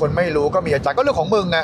คนไม่รู้ก็มีอาจารย์ก็เรื่องของมึงไง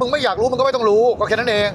มึงไม่อยากรู้มึงก็ไม่ต้องรู้ก็แค่นั้นเอง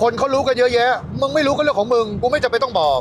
คนเขารู้กันเยอะแยะ มึงไม่รู้ก็เรื่องของมึงกูไม่จำเป็นต้องบอก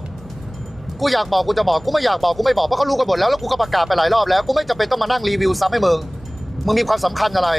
กูอยากบอกกูจะบอกกูไม่อยากบอกกูไม่บอกเพราะเขารู้กันหมดแล้วแล้วกูก็ประกาศไปหลายรอบแล้วกูไม่จำเป็นต้องมานั่งรีวิวซ้ำให้มึงมึงมีความสำคัญอะไร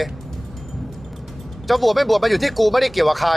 จะบวชไม่บวชมาอยู่ที่กูไม่ได้เกี่ยวกับใคร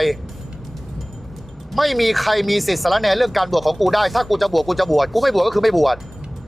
ไม่มีใครมีสิทธิ์สารแหนเรื่องการบวชของกูได้ ถ้ากูจะบวชกูจะบวชกูไม่บวชก็คือไม่บวช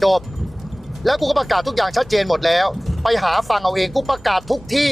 จบ แล้วกูก็ประกาศทุกอย่างชัดเจนหมดแล้ว ไปหาฟังเอาเองกูประกาศทุกที่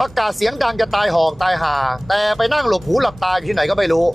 ประกาศเสียงดังจะตายหอกตายหา แต่ไปนั่งหลบหูหลับตาอยู่ที่ไหนก็ไม่รู้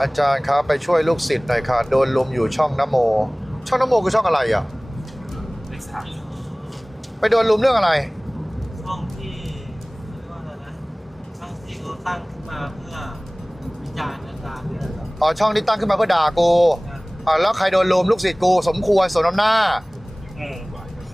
อาจารย์ครับไปช่วยลูกศิษย์หน่อยค่ะโดนลุมอยู่ช่องนโม ช่องนโมคือช่องอะไรอะเลขสามไปโดนลุมเรื่องอะไร อ๋อช่องที่ตั้งขึ้นมาเพื่อด่ากูนะอ่าแล้วใครโดนลุมลูกศิษย์กูสมควรสนน้ำหน้าอืม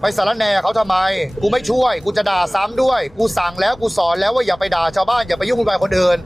ไปสารแหนเขาทำไม กูไม่ช่วย กูจะด่าซ้ำด้วย กูสั่งแล้วกูสอนแล้วว่าอย่าไปด่าชาวบ้านอย่าไปยุ่งวุ่นวายคนอื่น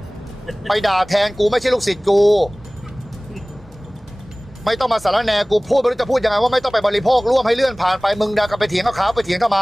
ไปด่าแทนกูไม่ใช่ลูกศิษย์กู ไม่ต้องมาสารแหนกูพูดไม่รู้จะพูดยังไงว่าไม่ต้องไปบริโภคร่วมให้เลื่อนผ่านไปมึงดากันไปเถียงกับเขาไปเถียงทำไม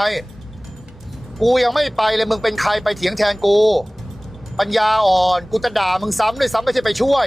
กูยังไม่ไปเลยมึงเป็นใครไปเถียงแทนกู ปัญญาอ่อน กูจะด่ามึงซ้ำด้วยซ้ำไม่ใช่ไปช่วย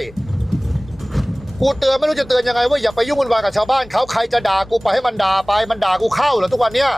กูเตือนไม่รู้จะเตือนยังไงว่าอย่าไปยุ่งวุ่นวายกับชาวบ้านเขาใครจะด่ากูไปให้มันด่าไปมันด่ากูเข้าเหรอทุกวันเนี้ย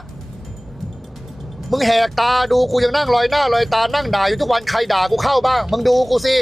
มึงแหกตาดูกูยังนั่งลอยหน้าลอยตานั่งด่าอยู่ทุกวันใครด่ากูเข้าบ้าง มึงดูกูสิ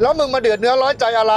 แล้วมึงมาเดือดเนื้อร้อนใจอะไร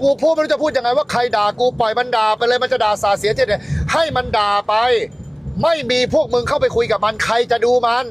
กูพูดไม่รู้จะพูดยังไงว่าใครด่ากูปล่อยมันด่าไปเลยมันจะด่าสาเสียเจตเนี่ยให้มันด่าไป ไม่มีพวกมึงเข้าไปคุยกับมันใครจะดูมัน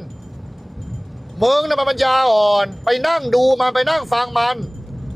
มึงน่ะมันปัญญาอ่อน ไปนั่งดูมันไปนั่งฟังมัน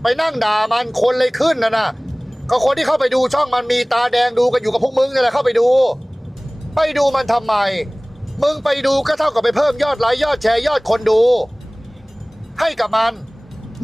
ไปนั่งด่ามันคนเลยขึ้นนะนะก็คนที่เข้าไปดูช่องมันมีตาแดงดูกันอยู่กับพวกมึงนี่แหละเข้าไปดู ไปดูมันทำไม มึงไปดูก็เท่ากับไปเพิ่มยอดไลค์ยอดแชร์ยอดคนดู ให้กับมัน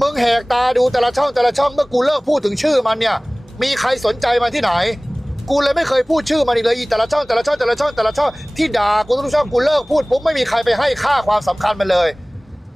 มึงแหกตาดูแต่ละช่องแต่ละช่องเมื่อกูเลิกพูดถึงชื่อมันเนี่ย มีใครสนใจมันที่ไหน กูเลยไม่เคยพูดชื่อมันอีกเลยอีแต่ละช่องแต่ละช่องแต่ละช่องแต่ละช่องที่ด่ากูทุกช่องกูเลิกพูดปุ๊บไม่มีใครไปให้ค่าความสำคัญมันเลย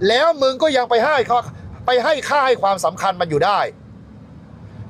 แล้วมึงก็ยังไปให้ค่า ไปให้ค่าให้ความสำคัญมันอยู่ได้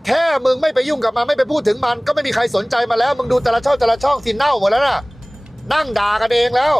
แค่มึงไม่ไปยุ่งกับมันไม่ไปพูดถึงมัน ก็ไม่มีใครสนใจมาแล้ว มึงดูแต่ละช่องแต่ละช่องสิเน่าหมดแล้วน่ะนั่งด่ากันเองแล้ว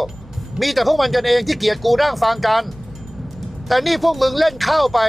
มีแต่พวกมันกันเองที่เกลียดกูนั่งฟังกัน แต่นี่พวกมึงเล่นเข้าไป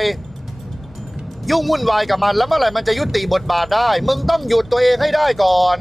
ยุ่งวุ่นวายกับมัน แล้วเมื่อไหร่มันจะยุติบทบาทได้ มึงต้องหยุดตัวเองให้ได้ก่อน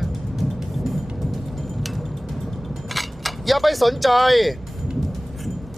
อย่าไปสนใจ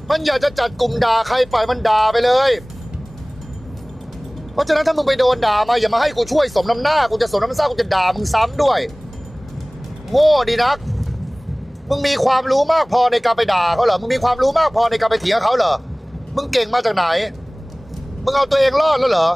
มันอยากจะจัดกลุ่มด่าใครปล่อยมันด่าไปเลย เพราะฉะนั้นถ้ามึงไปโดนด่ามาอย่ามาให้กูช่วยสมน้ำหน้ากูจะสมน้ำหน้ากูจะด่ามึงซ้ำด้วย โง่ดีนัก มึงมีความรู้มากพอในการไปด่าเขาเหรอมึงมีความรู้มากพอในการไปเถียงเขาเหรอมึงเก่งมาจากไหน มึงเอาตัวเองรอดแล้วเหรอ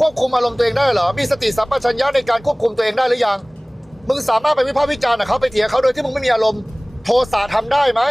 ควบคุมอารมณ์ตัวเองได้เหรอ มีสติสัมปชัญญะในการควบคุมตัวเองได้หรือยัง มึงสามารถไปวิพากษ์วิจารณ์เขาไปเถียงเขาโดยที่มึงไม่มีอารมณ์ โทสะทำได้ไหม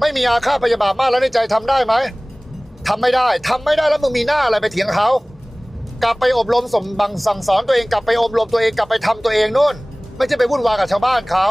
ไม่มีอาฆาตพยาบาทมากแล้วในใจทำได้ไหม ทำไม่ได้ทำไม่ได้แล้วมึงมีหน้าอะไรไปเถียงเขากลับไปอบรมสมบังสั่งสอนตัวเองกลับไปอบรมตัวเองกลับไปทำตัวเองนู่น ไม่ใช่ไปวุ่นวายกับชาวบ้านเขา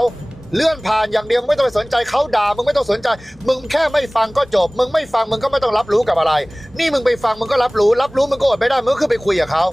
เลื่อนผ่านอย่างเดียวไม่ต้องไปสนใจเขาด่ามึงไม่ต้องสนใจ มึงแค่ไม่ฟังก็จบ มึงไม่ฟังมึงก็ไม่ต้องรับรู้กับอะไร นี่มึงไปฟังมึงก็รับรู้ รับรู้มึงก็อดไม่ได้มึงก็ขึ้นไปคุยกับเขา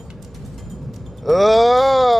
เออ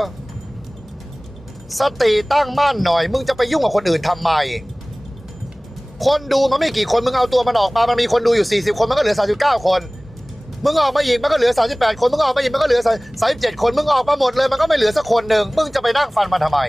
สติตั้งมั่นหน่อย มึงจะไปยุ่งกับคนอื่นทำไม คนดูมันไม่กี่คนมึงเอาตัวมันออกมามันมีคนดูอยู่ 40 คนมันก็เหลือ 39 คนมึงออกมาอีกมันก็เหลือ 38 คนมึงออกมาอีกมันก็เหลือ37คนมึงออกมาหมดเลย มันก็ไม่เหลือสักคนหนึ่งมึงจะไปนั่งฟันมันทำไม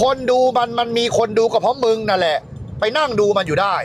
คนดูมันมันมีคนดูก็เพราะมึงนั่นแหละ ไปนั่งดูมันอยู่ได้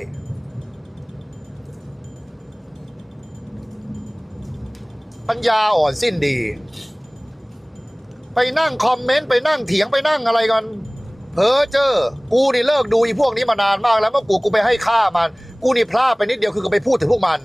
ปัญญาอ่อนสิ้นดี ไปนั่งคอมเมนต์ไปนั่งเถียงไปนั่งอะไรกัน เพอเจ้อกูนี่เลิกดูอีพวกนี้มานานมากแล้วเมื่อกูกูไปให้ค่ามัน กูนี่พลาดไปนิดเดียวคือก็ไปพูดถึงพวกมัน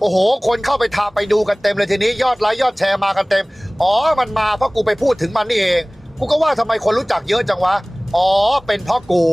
โอ้โห คนเข้าไปทาไปดูกันเต็มเลยทีนี้ยอดไลค์ยอดแชร์มากันเต็ม อ๋อมันมาเพราะกูไปพูดถึงมันนี่เอง กูก็ว่าทำไมคนรู้จักเยอะจังวะ อ๋อเป็นเพราะกู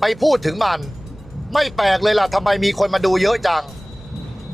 ไปพูดถึงมัน ไม่แปลกเลยล่ะทำไมมีคนมาดูเยอะจัง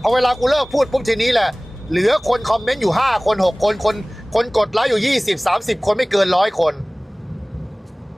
พอเวลากูเลิกพูดปุ๊บทีนี้แหละ เหลือคนคอมเมนต์อยู่ 5 คน 6 คนคนคนกดไลค์อยู่ 20 30 คนไม่เกินร้อยคน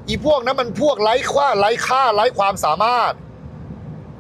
อีพวกนั้นมันพวกไร้ค่าไร้ค่าไร้ความสามารถ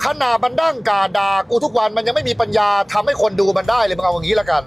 ขนาดมันดั้งกาด่ากูทุกวันมันยังไม่มีปัญญาทำให้คนดูมันได้เลยมึงเอาอย่างนี้ละกัน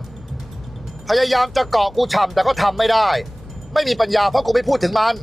พยายามจะเกาะกูฉ่ำแต่ก็ทำไม่ได้ ไม่มีปัญญาเพราะกูไม่พูดถึงมัน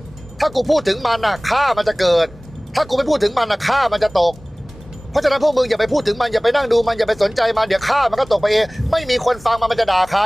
ถ้ากูพูดถึงมันน่ะค่ามันจะเกิด ถ้ากูไม่พูดถึงมันน่ะค่ามันจะตก เพราะฉะนั้นพวกมึงอย่าไปพูดถึงมันอย่าไปนั่งดูมันอย่าไปสนใจมันเดี๋ยวค่ามันก็ตกไปเองไม่มีคนฟังมันมันจะด่าใคร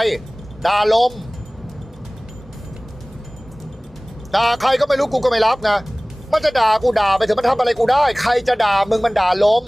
ด่าลม ด่าใครก็ไม่รู้กูก็ไม่รับนะ มันจะด่ากูด่าไปถอะมันทำอะไรกูได้ ใครจะด่ามึงมันด่าลม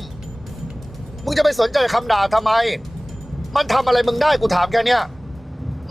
มึงจะไปสนใจคำด่าทำไม มันทำอะไรมึงได้กูถามแค่เนี้ย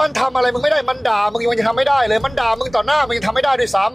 มันทำอะไรมึงไม่ได้ มันด่ามึงยังทำไม่ได้เลย มันด่ามึงต่อหน้ามึงยังทำไม่ได้ด้วยซ้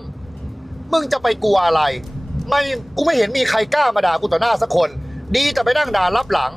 ำมึงจะไปกลัวอะไร ไม่กูไม่เห็นมีใครกล้ามาด่ากูต่อหน้าสักคน ดีแต่ไปนั่งด่ารับหลัง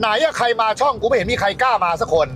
ไหนอะใครมาช่องกูไม่เห็นมีใครกล้ามาสักคน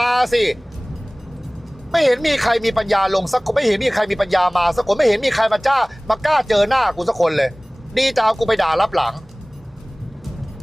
มาสิ ไม่เห็นมีใครมีปัญญาลงสักคนไม่เห็นมีใครมีปัญญามาสักคนไม่เห็นมีใครมาจ้า มากล้าเจอหน้ากูสักคนเลย ดีแต่เอากูไปด่ารับหลัง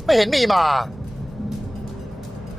ไม่เห็นมีมา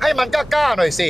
ให้มันกล้าๆหน่อยสิ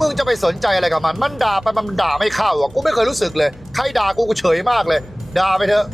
มึงจะไปสนใจอะไรกับมัน มันด่าไปมันด่าไม่เข้าอะกูไม่เคยรู้สึกเลย ใครด่ากูกูเฉยมากเลย ด่าไปเถอะ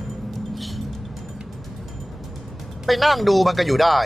ไปนั่งดูมันก็อยู่ได้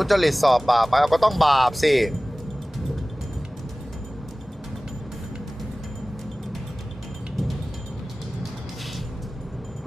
ทุจริตสอบบาปไหมเอาก็ต้องบาปสิ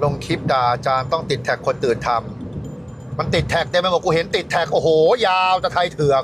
ลงคลิปด่าอาจารย์ต้องติดแท็กคนตื่นทำมันติดแท็กเต็มไปหมดกูเห็นติดแท็กโอ้โห ยาวจะไทยเถือก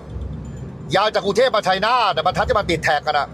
ยาวจากกรุงเทพมาชัยนาแต่บรรทัดจะมาติดแท็กกันอะ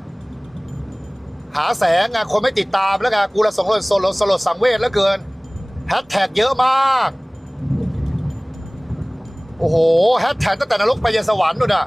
หาแสงไงคนไม่ติดตามแล้วไงกูละสงสลดสลดสังเวชแล้วเกินแฮชแท็กเยอะมาก โอ้โหแฮชแท็กตั้งแต่นรกไปยันสวรรค์นู่นอะ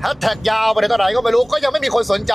แฮชแท็กยาวไปไหนต่อไหนก็ไม่รู้ก็ยังไม่มีคนสนใจ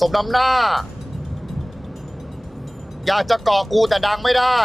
สมนำหน้า อยากจะเกาะกูแต่ดังไม่ได้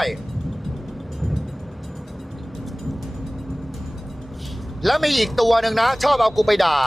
แล้วมีอีกตัวหนึ่งนะ ชอบเอากูไปด่า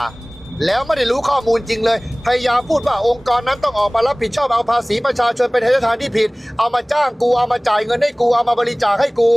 แล้วไม่ได้รู้ข้อมูลจริงเลย พยายามพูดว่าองค์กรนั้นต้องออกมารับผิดชอบเอาภาษีประชาชนเป็นทางที่ผิด เอามาจ้างกูเอามาจ่ายเงินให้กูเอามาบริจาคให้กู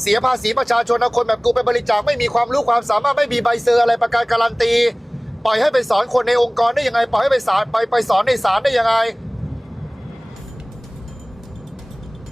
เสียภาษีประชาชนเอาคนแบบกูไปบริจาคไม่มีความรู้ความสามารถไม่มีใบเซอร์อะไรประกันการันตี ปล่อยให้ไปสอนคนในองค์กรได้ยังไง ปล่อยให้ไปสารไปไปสอนในศาลได้ยังไง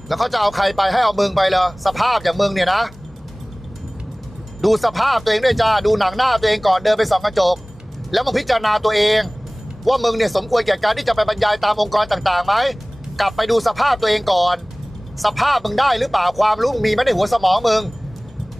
แล้วเขาจะเอาใครไปให้เอามึงไปเหรอสภาพอย่างมึงเนี่ยนะ ดูสภาพตัวเองด้วยจ้าดูหนังหน้าตัวเองก่อนเดินไปส่องกระจก แล้วมาพิจารณาตัวเอง ว่ามึงเนี่ยสมควรแก่การที่จะไปบรรยายตามองค์กรต่างๆไหมกลับไปดูสภาพตัวเองก่อน สภาพมึงได้หรือเปล่าความรู้มึงมีไหมในหัวสมองมึง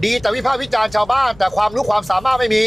ดีแต่วิพากษ์วิจารณ์ชาวบ้าน แต่ความรู้ความสามารถไม่มี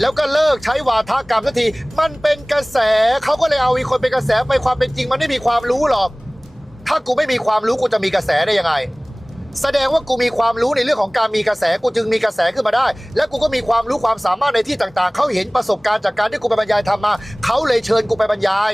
แล้วก็เลิกใช้วาทกรรมสักทีมันเป็นกระแสเขาก็เลยเอาอีกคนเป็นกระแสไปความเป็นจริง มันไม่มีความรู้หรอก ถ้ากูไม่มีความรู้กูจะมีกระแสได้ยังไง แสดงว่ากูมีความรู้ในเรื่องของการมีกระแสกูจึงมีกระแสขึ้นมาได้ และกูก็มีความรู้ความสามารถในที่ต่างๆเขาเห็นประสบการณ์จากการที่กูไปบรรยายทำมาเขาเลยเชิญกูไปบรรยาย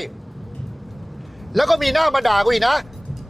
แล้วก็มีหน้ามาด่ากูอีกนะ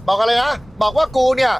บอกอะไรนะ บอกว่ากูเนี่ย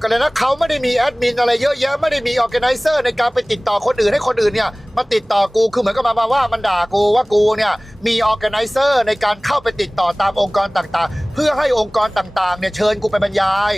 ก็เลยนะเขาไม่ได้มีแอดมินอะไรเยอะแยะไม่ได้มีออแกไนเซอร์ในการไปติดต่อคนอื่นให้คนอื่นเนี่ยมาติดต่อกูคือเหมือนกับมาว่ามันด่ากูว่ากูเนี่ยมีออแกไนเซอร์ในการเข้าไปติดต่อตามองค์กรต่างๆ เพื่อให้องค์กรต่างๆเนี่ยเชิญกูไปบรรยาย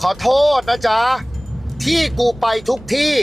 ขอโทษนะจ๊ะ ที่กูไปทุกที่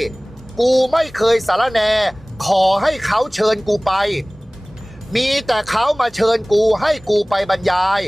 กูไม่เคยสารแน ขอให้เขาเชิญกูไป มีแต่เขามาเชิญกูให้กูไปบรรยาย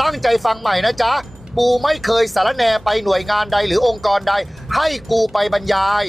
ตั้งใจฟังใหม่นะจ๊ะ กูไม่เคยสารแนไปหน่วยงานใดหรือองค์กรใด ให้กูไปบรรยาย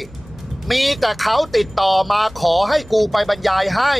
มีแต่เขาติดต่อมาขอให้กูไปบรรยายให้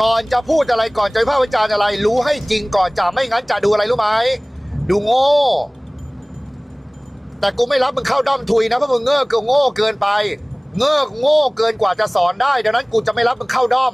ก่อนจะพูดอะไรก่อนจะวิพากษ์วิจารณ์อะไร รู้ให้จริงก่อนจะไม่งั้นจะดูอะไรรู้ไหมดูโง่ แต่กูไม่รับมึงเข้าด้อมทุยนะเพราะมึงเง่อเกินโง่เกินไป เง่อโง่เกินกว่าจะสอนได้ดังนั้นกูจะไม่รับมึงเข้าด้อม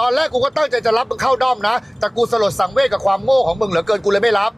ตอนแรกกูก็ตั้งใจจะรับมึงเข้าด้อมนะ แต่กูสลดสังเวชกับความโง่ของมึงเหลือเกินกูเลยไม่รับ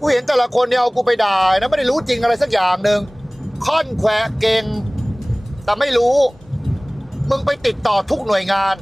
กูเห็นแต่ละคนเนี่ยเอากูไปด่านะไม่ได้รู้จริงอะไรสักอย่างหนึ่งค่อนแขวเก่งแต่ไม่รู้ มึงไปติดต่อทุกหน่วยงาน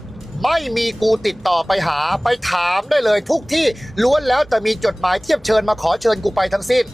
ไม่มีกูติดต่อไปหาไปถามได้เลยทุกที่ล้วนแล้วแต่มีจดหมายเทียบเชิญมาขอเชิญกูไปทั้งสิ้น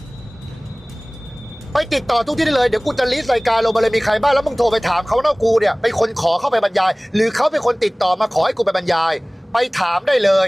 ไปติดต่อทุกที่ได้เลย เดี๋ยวกูจะลิสต์รายการลงมาเลยมีใครบ้างแล้วมึงโทรไปถามเขาว่ากูเนี่ยเป็นคนขอเข้าไปบรรยาย หรือเขาเป็นคนติดต่อมาขอให้กูไปบรรยาย ไปถามได้เลย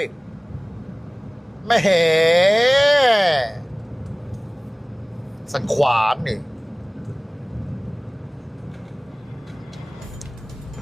แม่สันขวานนี่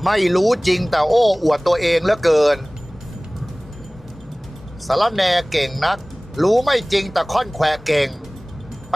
ไม่รู้จริงแต่โอ้ อวดตัวเองเหลือเกินสารแนเก่งนัก รู้ไม่จริงแต่ค่อนแขวเก่ง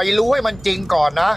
ไปรู้ให้มันจริงก่อนนะ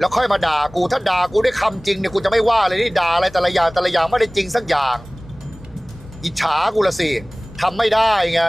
แล้วค่อยมาด่ากูถ้าด่ากูด้วยคำจริงเนี่ยกูจะไม่ว่าเลยนี่ด่าอะไรแต่ละอย่างแต่ละอย่างไม่ได้จริงสักอย่าง อิจฉากูละสิทำไม่ได้ไง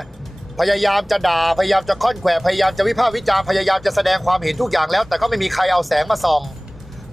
พยายามจะด่าพยายามจะค่อนแขวพยายามจะวิพากษ์วิจารณ์พยายามจะแสดงความเห็นทุกอย่างแล้ว แต่ก็ไม่มีใครเอาแสงมาส่อง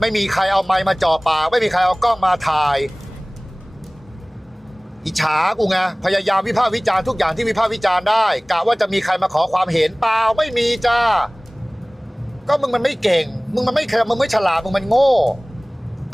ไม่มีใครเอาไม้มาจ่อปากไม่มีใครเอากล้องมาถ่าย อิจฉากูไงพยายามวิพากษ์วิจารณ์ทุกอย่างที่วิพากษ์วิจารณ์ได้กะว่าจะมีใครมาขอความเห็นเปล่าไม่มีจ้า ก็มึงมันไม่เก่ง มึงมันไม่เคมึงไม่ฉลาดมึงมันโง่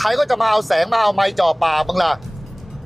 ใครก็จะมาเอาแสงมาเอาไม้จ่อปากมึงล่ะ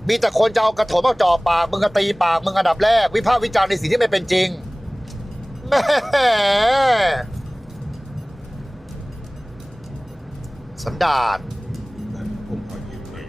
มีแต่คนจะเอากระโถนมาจ่อปากมึงก็ตีปากมึงอันดับแรก วิพากษ์วิจารณ์ในสิ่งที่ไม่เป็นจริงแหมสันดานผมขอยืมหน่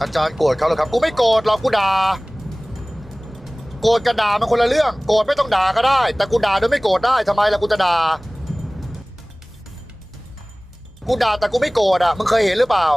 อาจารย์โกรธเขาเหรอครับ กูไม่โกรธหรอกกูด่า โกรธกับด่ามันคนละเรื่อง โกรธไม่ต้องด่าก็ได้ แต่กูด่าโดยไม่โกรธได้ทำไมล่ะกูจะด่า กูด่าแต่กูไม่โกรธอะมึงเคยเห็นหรือเปล่า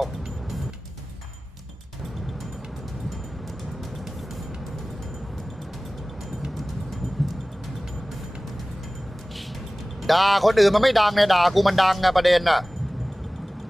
ด่าคนอื่นมันไม่ดังไงด่ากูมันดังไงประเด็นน่ะ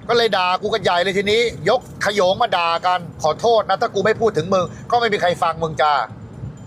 ก็เลยด่ากูกันใหญ่เลยทีนี้ ยกขโยงมาด่ากัน ขอโทษนะ ถ้ากูไม่พูดถึงมึง ก็ไม่มีใครฟังมึงจ้า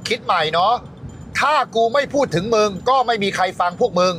คิดใหม่เนาะถ้ากูไม่พูดถึงมึง ก็ไม่มีใครฟังพวกมึง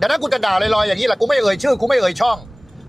ดังนั้นกูจะด่าลอยๆอย่างนี้แหละกูไม่เอ่ยชื่อกูไม่เอ่ยช่อง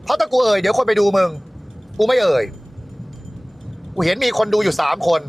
เพราะถ้ากูเอ่ยเดี๋ยวคนไปดูมึง กูไม่เอ่ยกูเห็นมีคนดูอยู่สามคน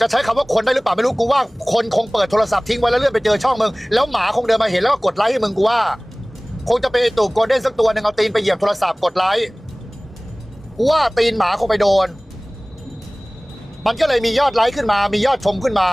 จะใช้คำว่าคนได้หรือเปล่าไม่รู้กูว่า คนคงเปิดโทรศัพท์ทิ้งไว้แล้วเลื่อนไปเจอช่องมึง แล้วหมาคงเดินมาเห็นแล้วก็กดไลค์ให้มึงกูว่า คงจะเป็นไอตูบโกลเด้นสักตัวหนึ่งเอาตีนไปเหยียบโทรศัพท์กดไลค์กูว่าตีนหมาคงไปโดน มันก็เลยมียอดไลค์ขึ้นมา มียอดชมขึ้นมา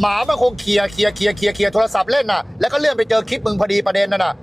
หมามันคงเคลียร์เคลียร์เคลียร์เคลียร์เคลียร์โทรศัพท์เล่นน่ะ แล้วก็เลื่อนไปเจอคลิปมึงพอดีประเด็นน่ะนะ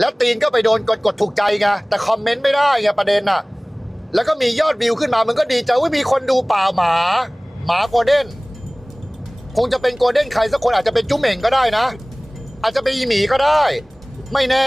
แล้วตีนก็ไปโดนกดกดถูกใจไง แต่คอมเมนต์ไม่ได้ไงประเด็นน่ะ แล้วก็มียอดวิวขึ้นมา มันก็ดีใจว่ามีคนดูเปล่าหมา หมาโกลเด้น คงจะเป็นโกลเด้นใครสักคนอาจจะเป็นจุ๊มเหม่งก็ได้นะ อาจจะเป็นอีหมีก็ได้ ไม่แน่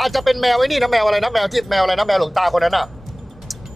อาจจะเป็นแมวไอ้นี่นะแมวอะไรนะแมวที่แมวอะไรนะแมวหลวงตาคนนั้นอะ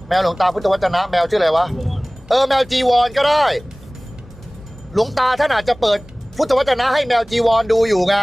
แมวหลวงตาพุทธวจนะแมวชื่ออะไรวะ เออแมวจีวรก็ได้ หลวงตาท่านอาจจะเปิดพุทธวจนะให้แมวจีวรดูอยู่ไง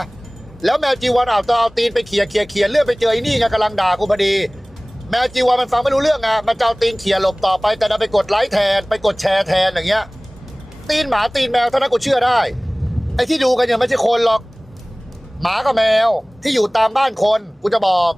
แล้วแมวจีวรเอาตัวเอาตีนไปเขี่ยเขี่ยเขี่ยเลื่อนไปเจอไอ้นี่ไงกำลังด่ากูพอดี แมวจีวรมันฟังไม่รู้เรื่องไงมันจะเอาตีนเขี่ยหลบต่อไป แต่ดันไปกดไลค์แทน ไปกดแชร์แทนอย่างเงี้ย ตีนหมาตีนแมวเท่านั้นกูเชื่อได้ ไอ้ที่ดูกันเนี่ยไม่ใช่คนหรอก หมากับแมวที่อยู่ตามบ้านคนกูจะบอก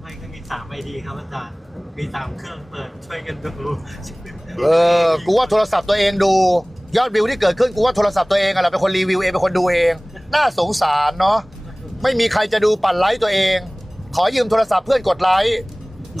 ไม่ก็มีสามไอดีครับอาจารย์ มีสามเครื่องเปิดช่วยกันดูเออ กูว่าโทรศัพท์ตัวเองดู ยอดวิวที่เกิดขึ้นกูว่าโทรศัพท์ตัวเองอะแหละเป็นคนรีวิวเองเป็นคนดูเอง น่าสงสารเนาะไม่มีใครจะดูปั่นไลค์ตัวเอง ขอยืมโทรศัพท์เพื่อนกดไลค์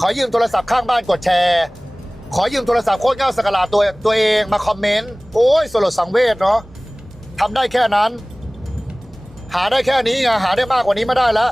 ขอยืมโทรศัพท์ข้างบ้านกดแชร์ ขอยืมโทรศัพท์โคตรเง่าสกลาตัวตัวเองมาคอมเมนต์โอ้ยสลดสังเวชเนาะทำได้แค่นั้น หาได้แค่นี้ไงหาได้มากกว่านี้ไม่ได้แล้ว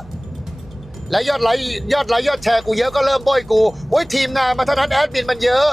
และยอดไลค์ยอดไลค์ยอดแชร์กูเยอะก็เริ่มโบยกูโอ้ยทีมงานมาเท่านั้นแอดมินมันเยอะ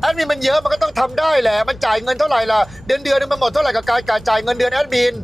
แอดมินมันเยอะมันก็ต้องทำได้แหละมันจ่ายเงินเท่าไหร่ล่ะเดือนเดือนมันหมดเท่าไหร่กับการการจ่ายเงินเดือนแอดมิน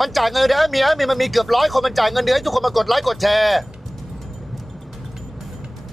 มันจ่ายเงินเดือนแอดมินแอดมินมันมีเกือบร้อยคนมันจ่ายเงินเดือนให้ทุกคนมากดไลค์กดแชร์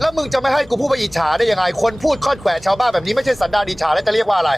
แล้วมึงจะไม่ให้กูพูดไปอิจฉาได้ยังไงคนพูดคอนแขวะชาวบ้านแบบนี้ไม่ใช่สันดานอิจฉาแล้วจะเรียกว่าอะไร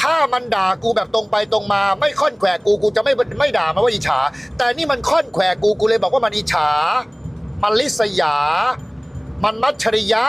ถ้ามันด่ากูแบบตรงไปตรงมา ไม่ค่อนแขวกูกูจะไม่ไม่ด่ามันว่าอิจฉา แต่นี่มันค่อนแขวกูกูเลยบอกว่ามันอิจฉา มันลิษยา มันมัจฉริยะ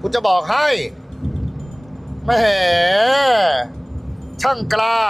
กูจะบอกให้แม่ช่างกล้า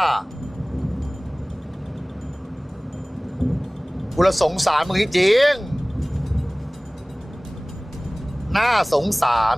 กูละสงสารมึงจริงๆน่าสงสาร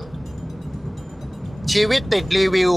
ชีวิตติดรีวิว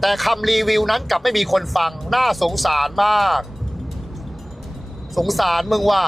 แต่คำรีวิวนั้นกลับไม่มีคนฟัง น่าสงสารมาก สงสารมึงว่า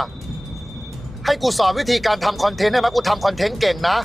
ให้กูสอนวิธีการทำคอนเทนต์ได้ไหมกูทำคอนเทนต์เก่งนะ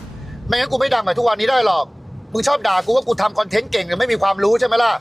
ไม่งั้นกูไม่ดังแบบทุกวันนี้ได้หรอก มึงชอบด่ากูว่ากูทำคอนเทนต์เก่งแต่ไม่มีความรู้ใช่ไหมล่ะ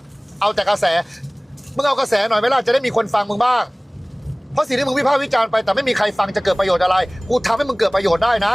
เอาแต่กระแส มึงเอากระแสหน่อยไหมล่ะ จะได้มีคนฟังมึงบ้าง เพราะสิ่งที่มึงวิพากษ์วิจารณ์ไปแต่ไม่มีใครฟังจะเกิดประโยชน์อะไร กูทำให้มึงเกิดประโยชน์ได้นะ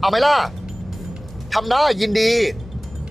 เอาไหมล่ะทำได้ยินดี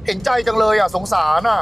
เห็นใจจังเลยอะสงสารอะ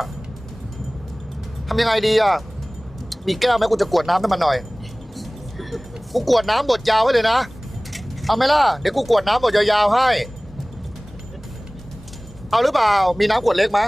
ทำยังไงดีอะ มีแก้วไหมกูจะกวดน้ำให้มันหน่อย กูกวดน้ำบดยาวให้เลยนะ เอาไหมล่ะ เดี๋ยวกูกวดน้ำบดยาวๆให้ เอาหรือเปล่า มีน้ำขวดเล็กไหม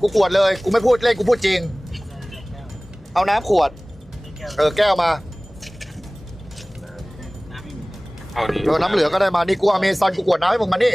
กูกวดเลย กูไม่พูดเล่น กูพูดจริง เอาน้ำขวด เออแก้วมา เอานี้เออน้ำเหลือก็ได้มา นี่กูอเมซอนกูกวดน้ำให้มึงมานี่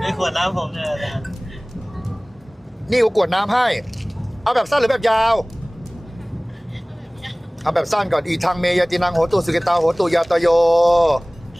ไม่ขวดน้ำผมเลยอาจารย์ นี่ก็กวดน้ำให้ เอาแบบสั้นหรือแบบยาว เอาแบบสั้นก่อนอีทางเมยตินังโหตุสุกิตาโหตุยาตโย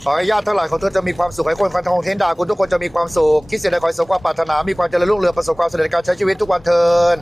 ขอให้ญาติทั้งหลายของเธอจะมีความสุขให้คนฟันทองเทนดาคุณทุกคนจะมีความสุขคิดเสียใดขอให้สมความปรารถนา มีความเจริญรุ่งเรืองประสบความสำเร็จการใช้ชีวิตทุกวันเทิน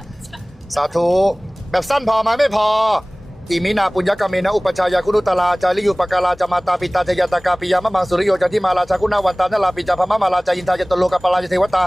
สาธุ แบบสั้นพอไหมไม่พอ อิมินาปุญญกรรมเมนะอุปชายาคุนุตลาจาริยุปการาจามาตาปิตาจยตากาปิยามะมังสุริโยจันทิมาราชาคุณาวันตานลาปิจาพมะมาราจายินทาจตโลกปราจเทวตา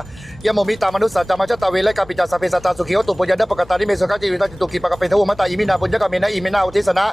ยโมมิตามนุสสาจามาชตาเวเลกาปิจาสเพสตาสุขีวตุปุญญาเดปกตานิเมสุขจิวิตาจิตุขีปกเปทวมตาอิมินาปุญญกรรมเมนะอิมินาอุทิสนะ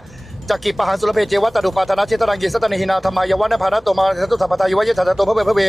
จักกิปหันสุรเพเจวัตตดุปาธนาเชตรังกิสัตเนหินาธรรมายวันภาณโตมาสัตุสัมปทายุวยะทัตโตพระเวพระเว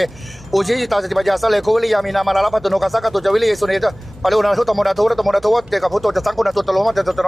อุชิจิตาสติปัญญาสเลโควิลิยามีนามาลาลพัตุโนกัสสะกตุจวิลิสุเนตปะลุนาทุตโมนาทุตโมนาทุวเตกะพุตโตจะสังกุณตุตโลมาเตตตโน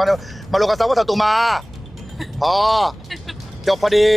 มาโลกัสสะวัตตุมาพอจบพอดี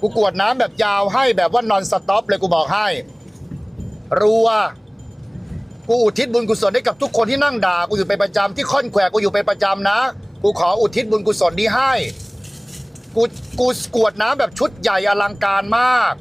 กูกวดน้ำแบบยาวให้แบบว่านอนสต็อปเลยกูบอกให้รัว กูอุทิศบุญกุศลให้กับทุกคนที่นั่งด่ากูอยู่เป็นประจำที่ค่อนแขวกกูอยู่เป็นประจำนะ กูขออุทิศบุญกุศลนี้ให้ กูกูกวดน้ำแบบชุดใหญ่อลังการมาก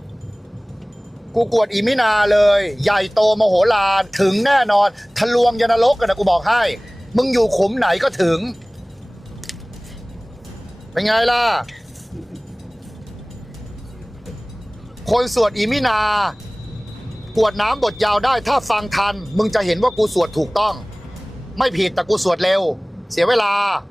กูกวดอีมินาเลย ใหญ่โตมโหฬารถึงแน่นอนทะลวงยานรกกันนะกูบอกให้ มึงอยู่ขุมไหนก็ถึงเป็นไงล่ะคนสวดอีมินา กวดน้ำบทยาวได้ ถ้าฟังทัน มึงจะเห็นว่ากูสวดถูกต้อง ไม่ผิดแต่กูสวดเร็ว เสียเวลา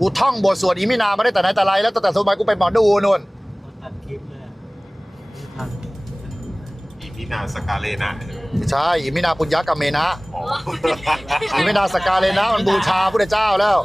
กูท่องบทสวดอีมินามาได้แต่ไหนแต่ไรแล้วตั้งแต่สมัยกูเป็นหมอดูนู่นตัดคลิปเลยอะไม่ทันอีมินาสกาเลนะใช่อิมินาปุญญกรรมเมนะอ๋ออิมินาสกาเลยนะมันบูชาพระเจ้าแล้ว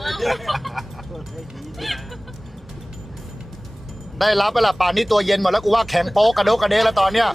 ได้รับไปละป่านนี้ตัวเย็นหมดแล้วกูว่าแข็งโป๊กกระโดกกระเดะแล้วตอนเนี้ย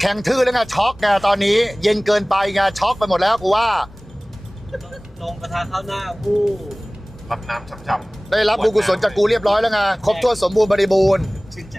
แข็งทื่อแล้วไงช็อกไงตอนนี้ เย็นเกินไปไงช็อกไปหมดแล้วกูว่า ลงกระทะข้าวหน้าผู้รับน้ำช่ำได้รับบุญกุศลจากกูเรียบร้อยแล้วไงครบถ้วนสมบูรณ์บริบูรณ์ชื่นใจ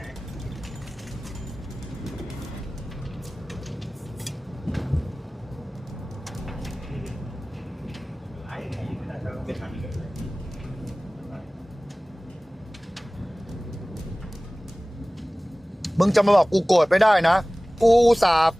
มึงจะมาบอกกูโกรธไม่ได้นะ กูสาบ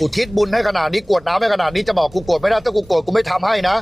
อุทิศบุญให้ขนาดนี้กรวดน้ำให้ขนาดนี้จะบอกกูโกรธไม่ได้ถ้ากูโกรธกูไม่ทำให้นะ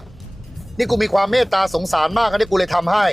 นี่กูมีความเมตตาสงสารมากนี่กูเลยทำให้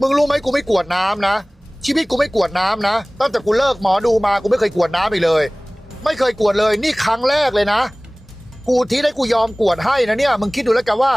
มึงรู้ไหมกูไม่กรวดน้ำนะ ชีวิตกูไม่กรวดน้ำนะ ตั้งแต่กูเลิกหมอดูมากูไม่เคยกรวดน้ำอีกเลย ไม่เคยกรวดเลย นี่ครั้งแรกเลยนะ กูที่ได้กูยอมกรวดให้นะเนี่ย มึงคิดดูแล้วกันว่า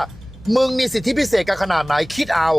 มึงมีสิทธิพิเศษกันขนาดไหนคิดเอา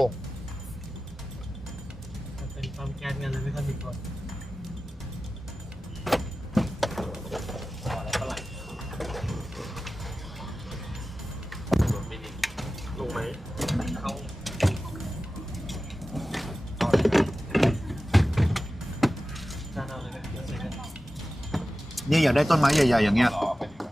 อยากได้ต้นไม้ใหญ่ๆอย่างเงี้ย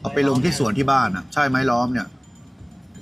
เอาไปลงที่สวนที่บ้านอะใช่ไหมล้อมเนี่ย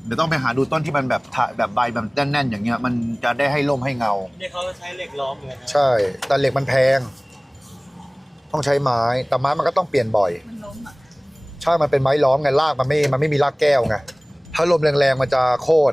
เดี๋ยวต้องไปหาดูต้นที่มันแบบถ่ายแบบใบแบบแน่นๆอย่างเงี้ย มันจะได้ให้ร่มให้เงานี่เขาใช้เหล็กล้อมเหมือนกันนะใช่ แต่เหล็กมันแพง ต้องใช้ไม้แต่ไม้มันก็ต้องเปลี่ยนบ่อย มันล้มอะใช่ มันเป็นไม้ล้อมไงรากมันไม่ มันไม่มีรากแก้วไง ถ้าลมแรงๆ มันจะโค่น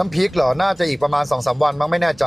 น้ำพริกเหรอ น่าจะอีกประมาณสองสามวันมั้งไม่แน่ใจ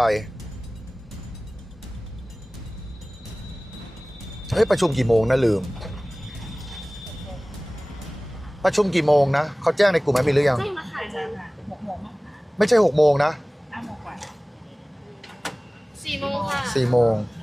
เฮ้ย ประชุมกี่โมงนะลืม ประชุมกี่โมงนะเขาแจ้งในกลุ่มแอดมินหรือยังแจ้งมาขายแล้วค่ะหกโมงมั้งคะไม่ใช่หกโมงนะห้าโมงกว่า สี่โมงค่ะ สี่โมงค